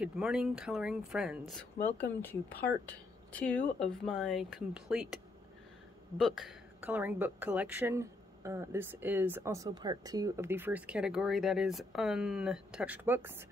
Good morning, coloring friends. Welcome to part two of my complete book, coloring book collection. Uh, this is also part two of the first category that is untouched books.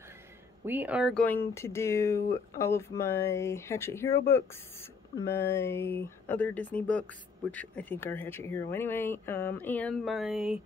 We are going to do all of my Hachette Hero books, my other Disney books, which I think are Hachette Hero anyway, um, and my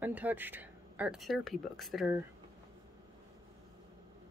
untouched art therapy books that are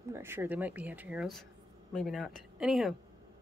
I'm not sure. They might be Hachette Heroes. Maybe not. Anywho,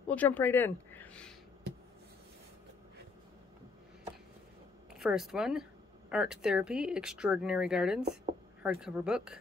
we'll jump right in. First one, Art Therapy, Extraordinary Gardens, hardcover book.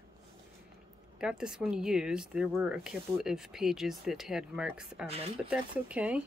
Got this one used. There were a couple of pages that had marks on them, but that's okay.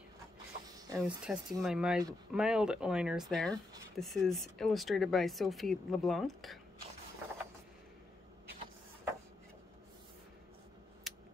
I was testing my mild, mild liners there. This is illustrated by Sophie LeBlanc.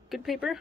Good paper,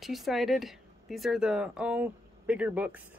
two-sided. These are the all bigger books.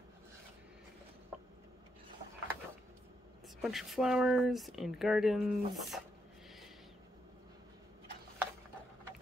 It's a bunch of flowers and gardens.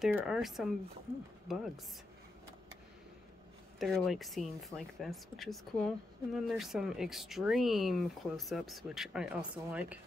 There are some bugs that are like scenes like this, which is cool. And then there's some extreme close-ups, which I also like.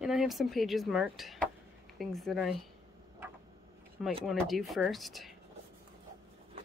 And I have some pages marked, things that I might want to do first. It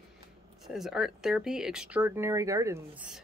says Art Therapy Extraordinary Gardens.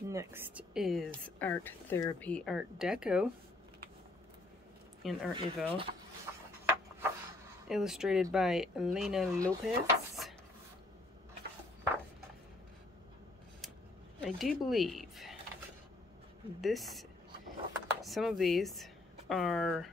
Next is Art Therapy Art Deco in Art Nouveau. Illustrated by Elena Lopez. I do believe this, some of these are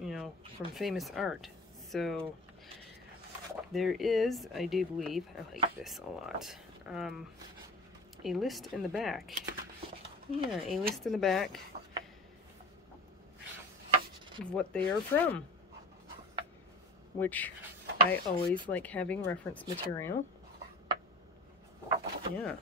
you know, from famous art. So there is, I do believe, I like this a lot, um, a list in the back. Yeah, a list in the back of what they are from, which I always like having reference material. Yeah.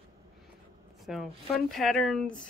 So, fun patterns,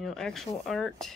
you know, actual art.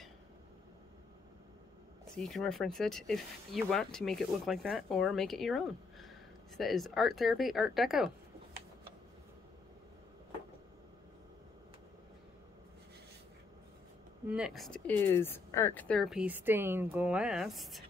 So you can reference it if you want to make it look like that or make it your own. So that is Art Therapy Art Deco. Next is Art Therapy Stained Glass.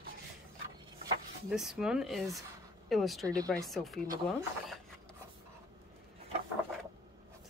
This one is illustrated by Sophie LeBlanc.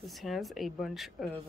This has a bunch of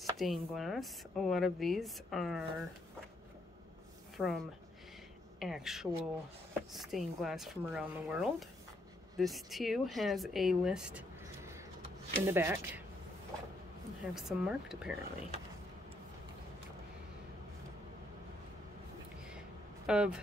stained glass. A lot of these are from actual stained glass from around the world. This too has a list in the back. I have some marked apparently. Of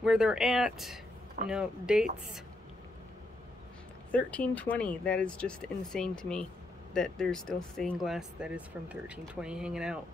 where they're at, you know, dates 1320. That is just insane to me that there's still stained glass that is from 1320 hanging out.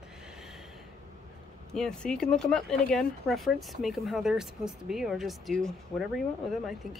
Yeah, so you can look them up and again, reference, make them how they're supposed to be or just do whatever you want with them. I think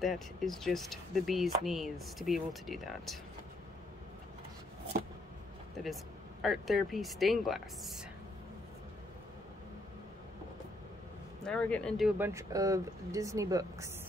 that is just the bee's knees to be able to do that. That is Art Therapy Stained Glass. Now we're getting into a bunch of Disney books.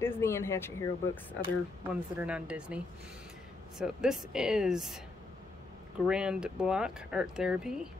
Disney and Hachette Hero books, other ones that are non-Disney. So this is Grand Block Art Therapy.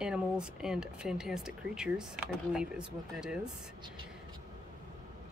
Animals and Fantastic Creatures, I believe is what that is.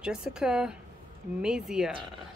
Jessica Mazia.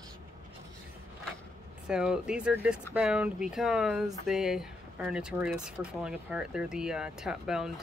So these are disc bound because they are notorious for falling apart. They're the uh, top bound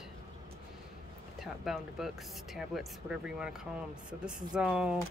top bound books, tablets, whatever you want to call them. So this is all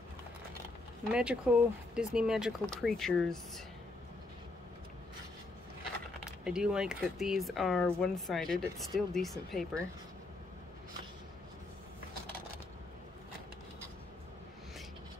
magical, Disney magical creatures. I do like that these are one-sided. It's still decent paper.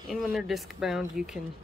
And when they're disc bound, you can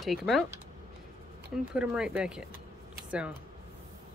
take them out and put them right back in. So,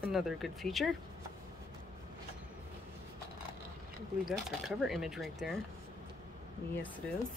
another good feature. I believe that's our cover image right there. Yes, it is.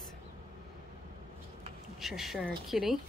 Cheshire Kitty.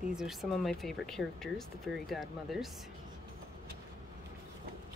These are some of my favorite characters, the fairy godmothers.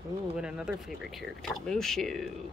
Oh, and another favorite character, Mushu.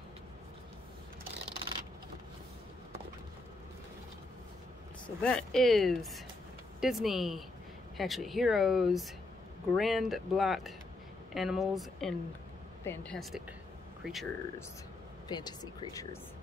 So that is Disney Hachette Heroes Grand Block Animals and Fantastic Creatures. Fantasy Creatures.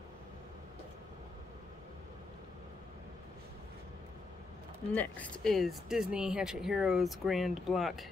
Next is Disney Hachette Heroes Grand Block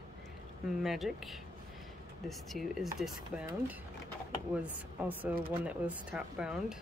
Magic. This too is disc bound. It was also one that was top bound.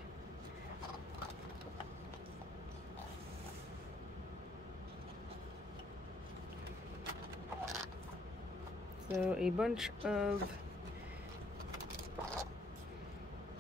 So a bunch of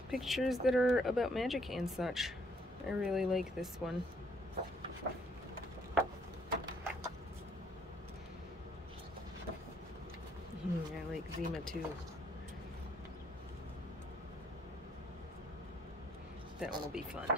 pictures that are about magic and such. I really like this one. Zima too. That one will be fun.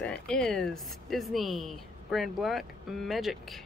That is Disney Grand Block Magic.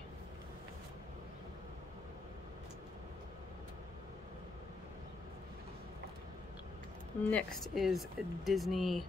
Next is Disney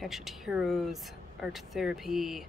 Hachette Heroes Art Therapy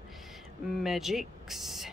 Magics.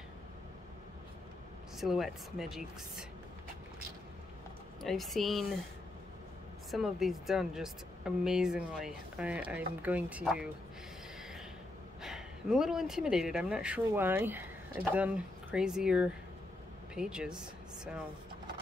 Silhouettes Magics. I've seen some of these done just amazingly. I, I'm going to I'm a little intimidated. I'm not sure why. I've done crazier pages, so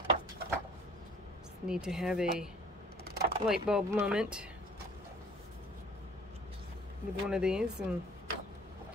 just need to have a light bulb moment with one of these and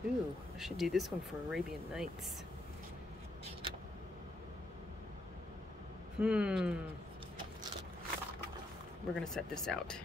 ooh, I should do this one for Arabian Nights. Hmm. We're gonna set this out.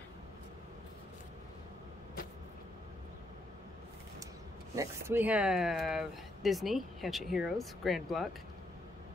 Next we have Disney Hachette Heroes Grand Block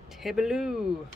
Tableau.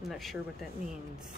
I'm not sure what that means.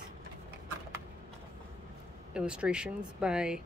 Illustrations by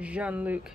Jean-Luc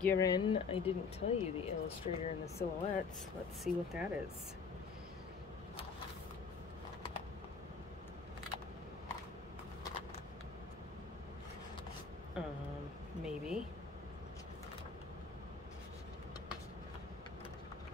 Guérin. I didn't tell you the illustrator and the silhouettes. Let's see what that is. Um, maybe.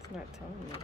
It's not telling me.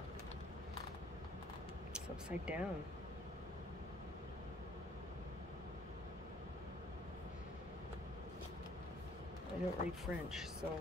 It's upside down. I don't read French, so...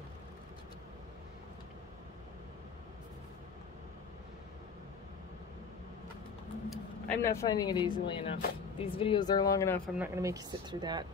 I'm not finding it easily enough. These videos are long enough, I'm not going to make you sit through that.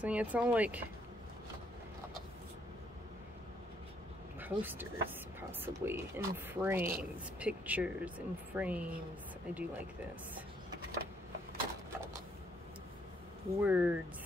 So yeah, it's all like posters, possibly, in frames, pictures in frames. I do like this. Words.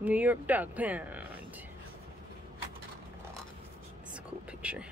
New York Dog Pound. It's a cool picture.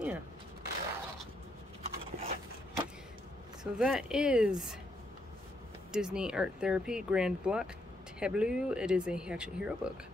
Yeah. So that is Disney Art Therapy Grand Block Tableau. It is a Hachette Hero book.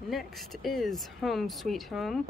Next is Home Sweet Home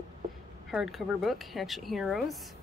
hardcover book, Hachette Heroes.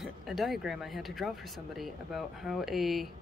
a diagram I had to draw for somebody about how a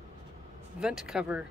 vent cover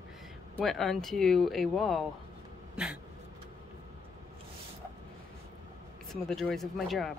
went onto a wall. Some of the joys of my job.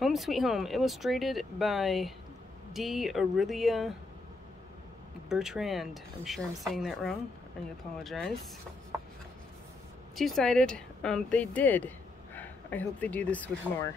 Home Sweet Home, illustrated by D. Aurelia Bertrand. I'm sure I'm saying that wrong. I apologize. Two-sided. Um, they did. I hope they do this with more.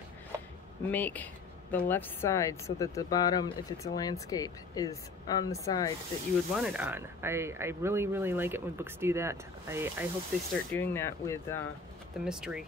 Make the left side so that the bottom, if it's a landscape, is on the side that you would want it on. I, I really, really like it when books do that. I, I hope they start doing that with uh, the mystery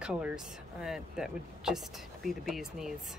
colors. Uh, that would just be the bee's knees.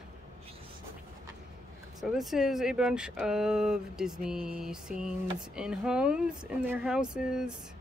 So this is a bunch of Disney scenes in homes, in their houses.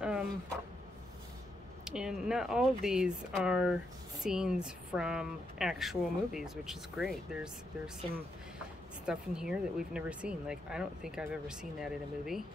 Um, and not all of these are scenes from actual movies, which is great. There's there's some stuff in here that we've never seen. Like I don't think I've ever seen that in a movie.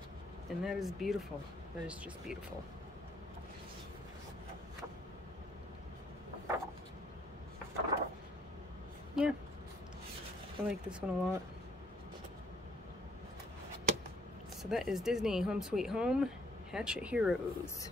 And that is beautiful. That is just beautiful. Yeah. I like this one a lot. So that is Disney Home Sweet Home Hachette Heroes.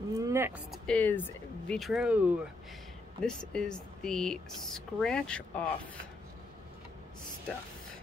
Next is Vitro. This is the scratch off stuff.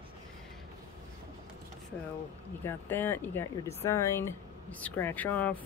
So you got that, you got your design, you scratch off,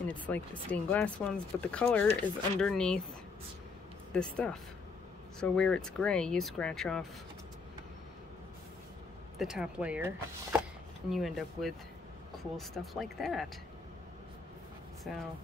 and it's like the stained glass ones, but the color is underneath the stuff. So where it's gray, you scratch off the top layer, and you end up with cool stuff like that. So,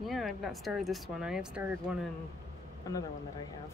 yeah, I've not started this one. I have started one in another one that I have.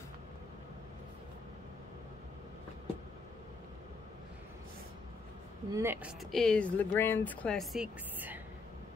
Next is Le Legrand's Classiques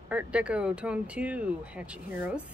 Art Deco Tome 2 Hachette Heroes.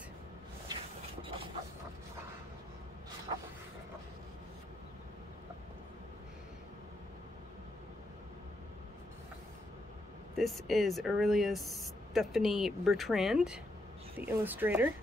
This is Aurelia Stephanie Bertrand, the illustrator.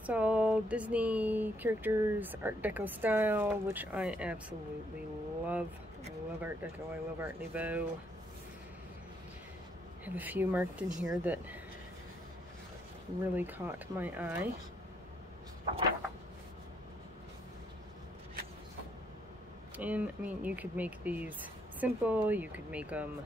It's all Disney characters, Art Deco style, which I absolutely love. I love Art Deco, I love Art Nouveau. I have a few marked in here that really caught my eye. And, I mean, you could make these simple, you could make them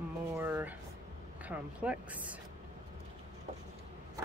more complex. I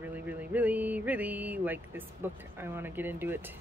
really, really, really, really like this book. I want to get into it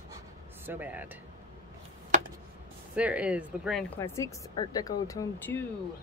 so bad. There is Legrand Classiques Art Deco Tome 2.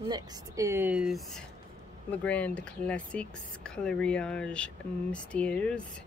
Next is Legrand Classiques Coloriage Mystères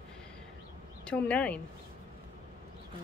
Tome 9. Um,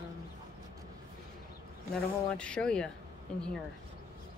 not a whole lot to show you in here.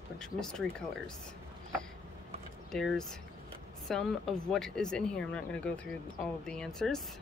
A Bunch of mystery colors. There's some of what is in here. I'm not going to go through all of the answers.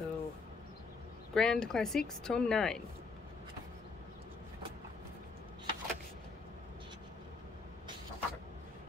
So, Grand Classiques, Tome 9.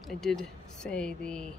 I did say the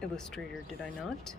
illustrator, did I not?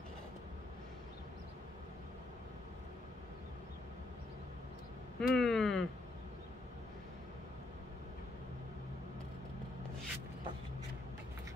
Hmm.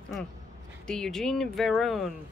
Oh, the Eugene Veron.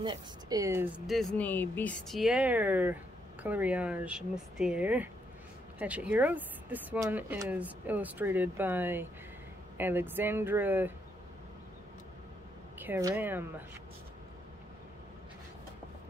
Next is Disney Bestiaire Coloriage Mystère Hachette Heroes. This one is illustrated by Alexandra Karam.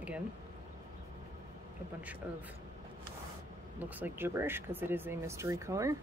Again, a bunch of looks like gibberish because it is a mystery color.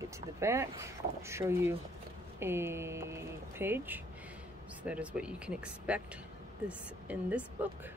Get to the back, show you a page. So that is what you can expect this in this book.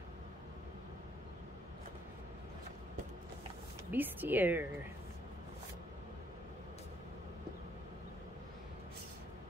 Bestiaire.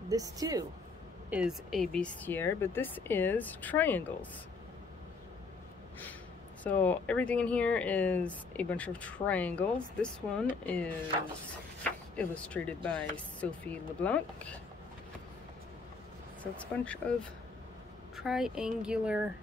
This too is a bestiaire, but this is triangles. So everything in here is a bunch of triangles. This one is illustrated by Sophie LeBlanc. So it's a bunch of triangular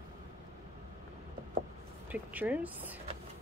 pictures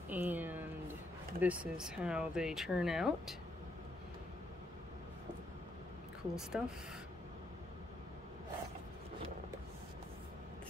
and this is how they turn out. Cool stuff.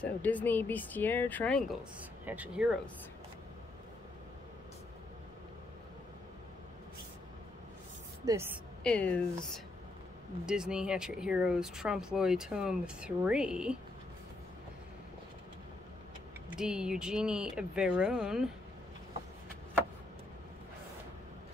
So Disney Bestiaire Triangles, Hachette Heroes. This is Disney Hachette Heroes Trompe Tome 3. D. Eugenie Veron.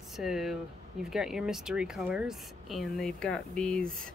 So you've got your mystery colors and they've got these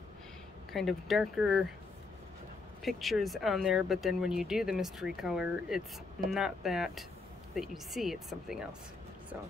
kind of darker pictures on there but then when you do the mystery color it's not that that you see it's something else so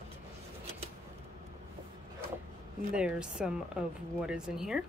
there's some of what is in here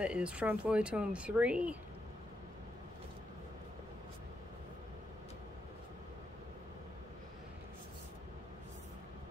that is Trompe Tome 3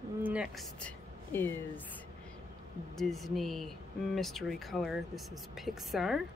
Next is Disney Mystery Color. This is Pixar.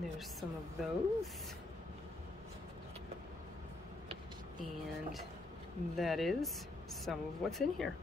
There's some of those. And that is some of what's in here.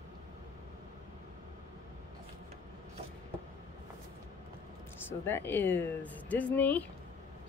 So that is Disney,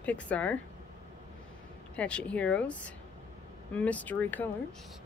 Pixar, Hachette Heroes, Mystery Colors.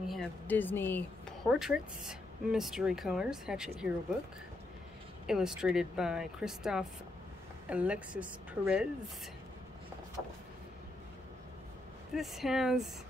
We have Disney Portraits, Mystery Colors, Hachette Hero book, illustrated by Christophe Alexis Perez. This has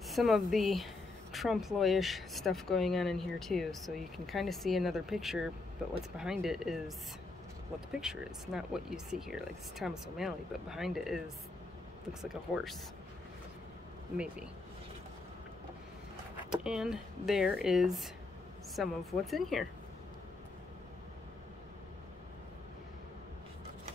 some of the trompe-l'oeil-ish stuff going on in here too, so you can kind of see another picture, but what's behind it is what the picture is, not what you see here. Like it's Thomas O'Malley, but behind it is looks like a horse, maybe. And there is some of what's in here.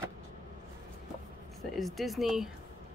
So that is Disney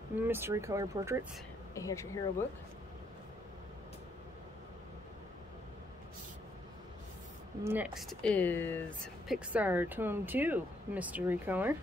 Mystery Color Portraits, a Hachette Hero book. Next is Pixar Tome 2 Mystery Color.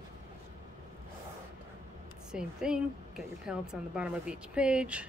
Same thing, got your palettes on the bottom of each page.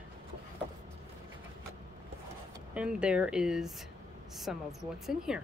And there is some of what's in here.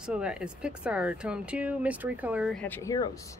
So that is Pixar Tome 2 Mystery Color Hachette Heroes.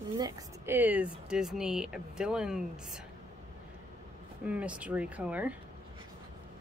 Next is Disney Villains Mystery Color.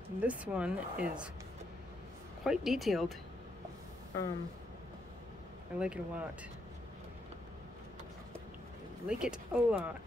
This one is quite detailed. Um, I like it a lot. I like it a lot.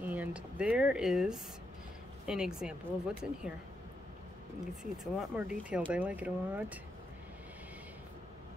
And there is an example of what's in here. You can see it's a lot more detailed. I like it a lot.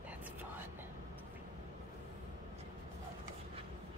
That's fun.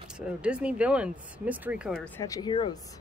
So Disney Villains, Mystery Colors, Hachette Heroes.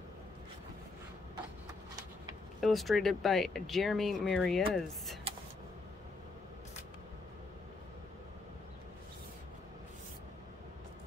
Illustrated by Jeremy Mariez.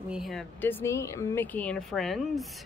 We have Disney, Mickey and Friends,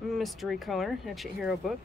Mystery Color, Hachette Hero book.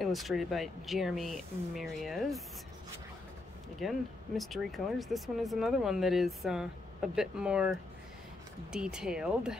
Illustrated by Jeremy Mariez. Again, Mystery Colors. This one is another one that is uh, a bit more detailed.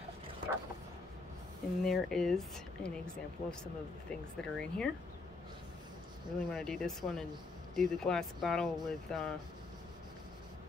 And there is an example of some of the things that are in here. Really want to do this one and do the glass bottle with uh,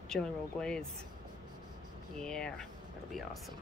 Gelly Roll Glaze. Yeah, that'll be awesome.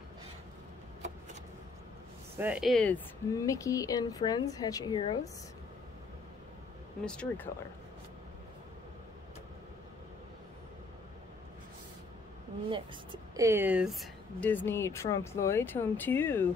So that is Mickey and Friends Hachette Heroes Mystery Color. Next is Disney Trompe-l'oeil Tome 2.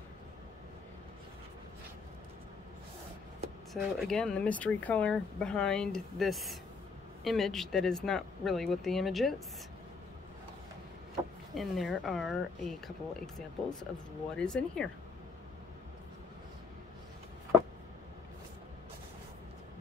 So again, the mystery color behind this image that is not really what the image is. And there are a couple examples of what is in here.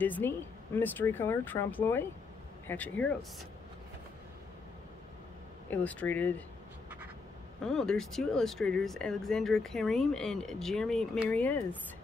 Disney Mystery Color Trompe-l'oeil Hachette Heroes. Illustrated Oh, there's two illustrators, Alexandra Karim and Jeremy Mariez.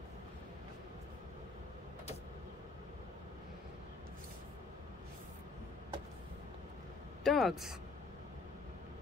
Dogs.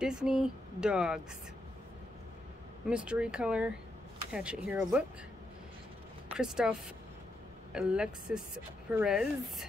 Disney Dogs. Mystery Color Hachette Hero book. Christophe Alexis Perez.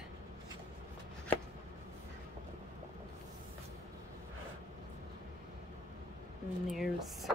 And there's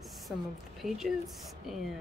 some of the pages and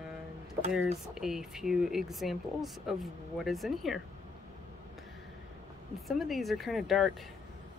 there's a few examples of what is in here. And some of these are kind of dark.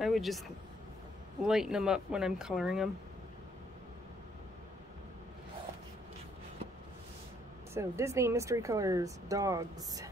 I would just lighten them up when I'm coloring them. So Disney Mystery Colors Dogs.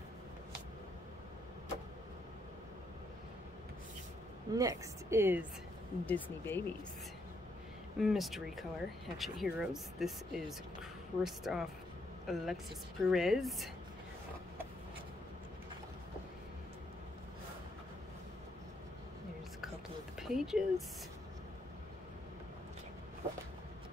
Next is Disney Babies. Mystery Color Hachette Heroes. This is Christophe Alexis Perez. There's a couple of the pages.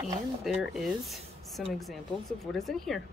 And there is some examples of what is in here.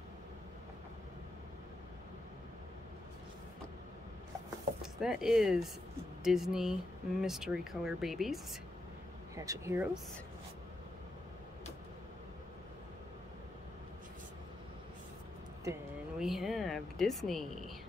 So that is Disney Mystery Color Babies, Hachette Heroes. Then we have Disney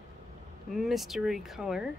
Mystery Color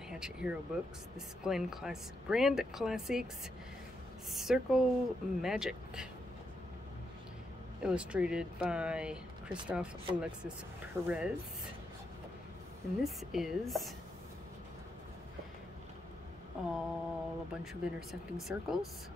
Hachette Hero books. This is Glen Class Grand Classics Circle Magic illustrated by Christophe Alexis Perez. And this is all a bunch of intersecting circles.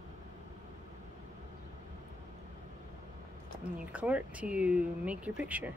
And you color it to make your picture.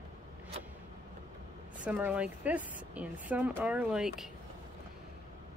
Some are like this, and some are like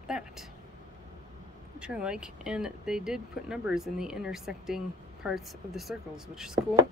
that, which I like. And they did put numbers in the intersecting parts of the circles, which is cool.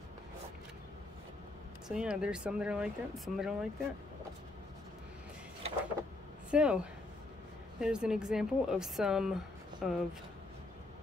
So yeah, there's some that are like that, some that are like that. So, there's an example of some of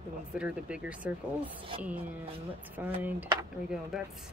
the ones that are the bigger circles. And let's find, there we go, that's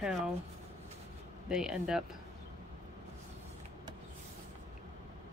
how they end up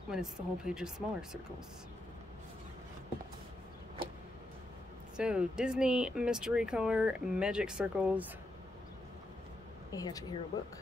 when it's the whole page of smaller circles. So, Disney Mystery Color Magic Circles a Hachette Hero book.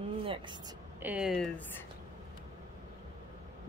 Next is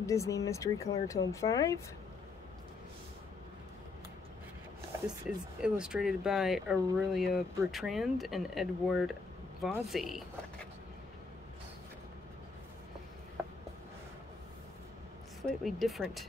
Disney Mystery Color Tome 5. This is illustrated by Aurelia Bertrand and Edward Vazzi. Slightly different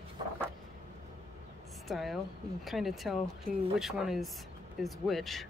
style. You can kind of tell who which one is is which,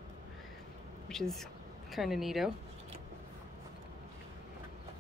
which is kind of neato.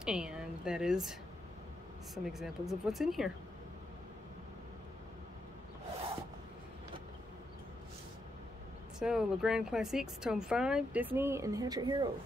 And that is some examples of what's in here. So, Le Grand Classiques, Tome 5, Disney, and Hachette Heroes.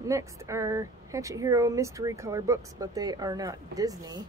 Next are Hachette Hero Mystery Color books, but they are not Disney.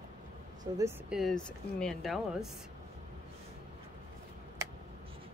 So this is Mandalas,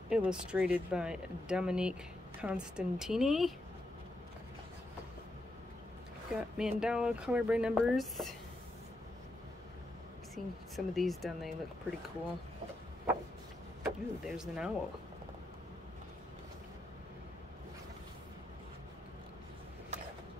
illustrated by Dominique Constantini. Got mandala color by numbers. Seen some of these done, they look pretty cool. Ooh, there's an owl.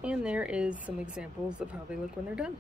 And there is some examples of how they look when they're done.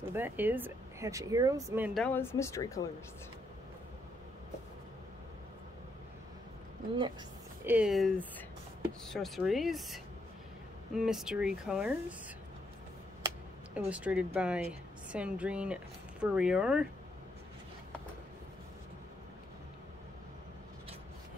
So that is Hachette Heroes Mandalas Mystery Colors. Next is Sorceries Mystery Colors, illustrated by Sandrine Furrier.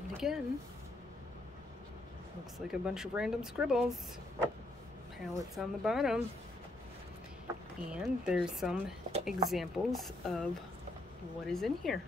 And again, looks like a bunch of random scribbles. Palettes on the bottom. And there's some examples of what is in here.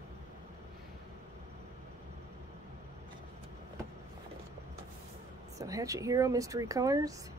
Hachette Hero Mystery Colors,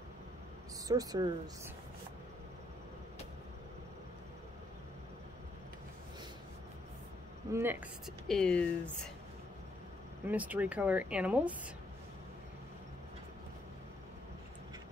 Sorcerers. Next is Mystery Color Animals.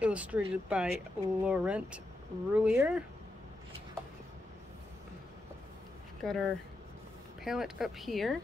Illustrated by Laurent Rullier. Got our palette up here.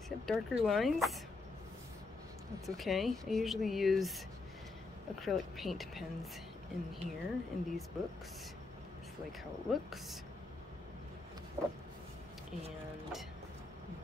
Except darker lines. That's okay. I usually use acrylic paint pens in here in these books. Just like how it looks. And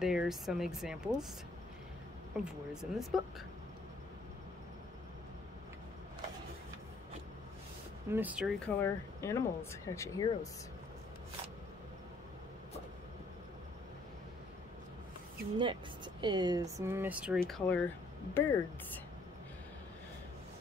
there's some examples of what is in this book. Mystery Color Animals, Hachette Heroes. Next is Mystery Color Birds,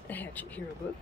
a Hachette Hero book.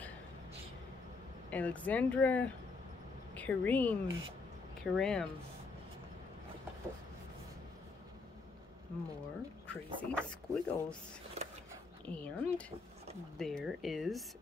Alexandra Kareem, Karam. More crazy squiggles. And there is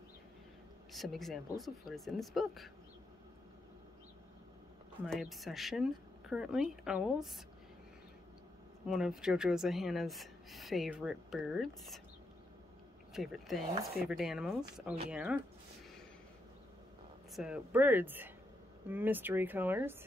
some examples of what is in this book. My obsession currently, owls. One of Jojo Zahanna's favorite birds. Favorite things, favorite animals. Oh yeah. So, birds, mystery colors,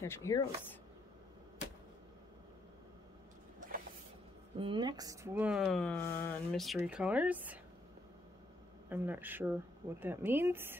Hachette Heroes. Next one, mystery colors. I'm not sure what that means.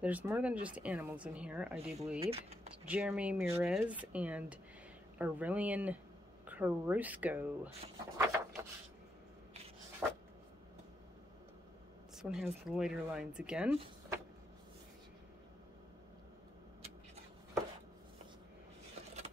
There's more than just animals in here, I do believe. Jeremy Mirez and Aurelian Carrasco. One has the lighter lines again.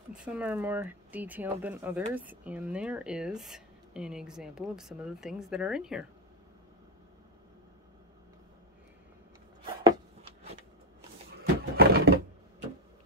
And some are more detailed than others, and there is an example of some of the things that are in here.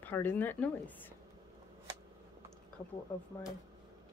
Pardon that noise. A couple of my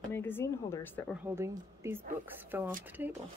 magazine holders that were holding these books fell off the table.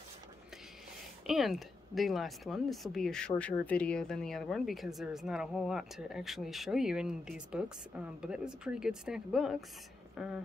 And the last one, this will be a shorter video than the other one because there's not a whole lot to actually show you in these books, um, but it was a pretty good stack of books. Uh,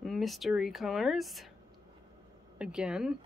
mystery colors. Again,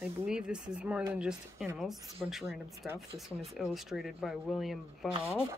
I believe this is more than just animals. It's a bunch of random stuff. This one is illustrated by William Ball.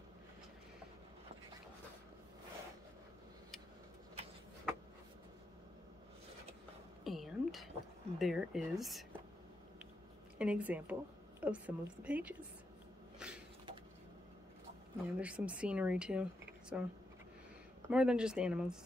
And there is an example of some of the pages. Yeah, there's some scenery too, so more than just animals.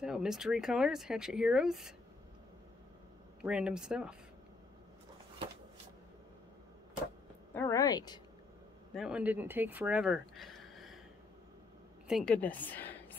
So, mystery colors, Hachette Heroes, random stuff. Alright, that one didn't take forever. Thank goodness.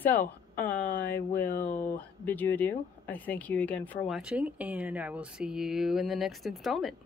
So, I will bid you adieu. I thank you again for watching, and I will see you in the next installment.